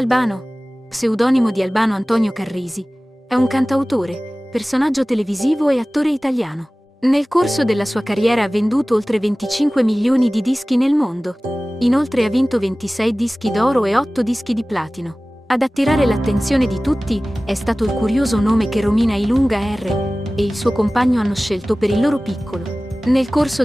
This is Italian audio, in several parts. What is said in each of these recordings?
Albano, pseudonimo di Albano Antonio Carrisi, è un cantautore, personaggio televisivo e attore italiano. Nel corso della sua carriera ha venduto oltre 25 milioni di dischi nel mondo. Inoltre ha vinto 26 dischi d'oro e 8 dischi di platino. Ad attirare l'attenzione di tutti è stato il curioso nome che Romina Ilunga R e il suo compagno hanno scelto per il loro piccolo. Nel corso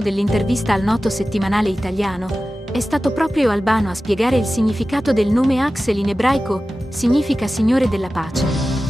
dell'intervista al noto settimanale italiano, è stato proprio Albano a spiegare il significato del nome Axel in ebraico, significa Signore della Pace.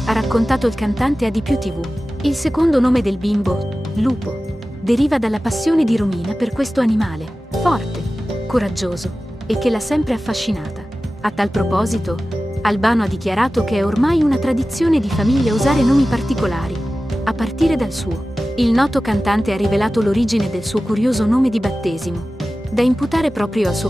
Ha raccontato il cantante a più TV. Il secondo nome del bimbo, Lupo, deriva dalla passione di Romina per questo animale, forte, coraggioso e che l'ha sempre affascinata. A tal proposito, Albano ha dichiarato che è ormai una tradizione di famiglia usare nomi particolari, a partire dal suo. Il noto cantante ha rivelato l'origine del suo curioso nome di battesimo, da imputare proprio a suo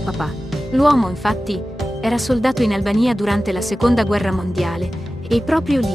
papà. L'uomo, infatti, era soldato in Albania durante la Seconda Guerra Mondiale e proprio lì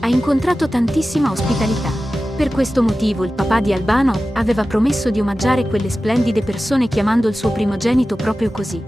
ha incontrato tantissima ospitalità. Per questo motivo il papà di Albano aveva promesso di omaggiare quelle splendide persone chiamando il suo primogenito proprio così.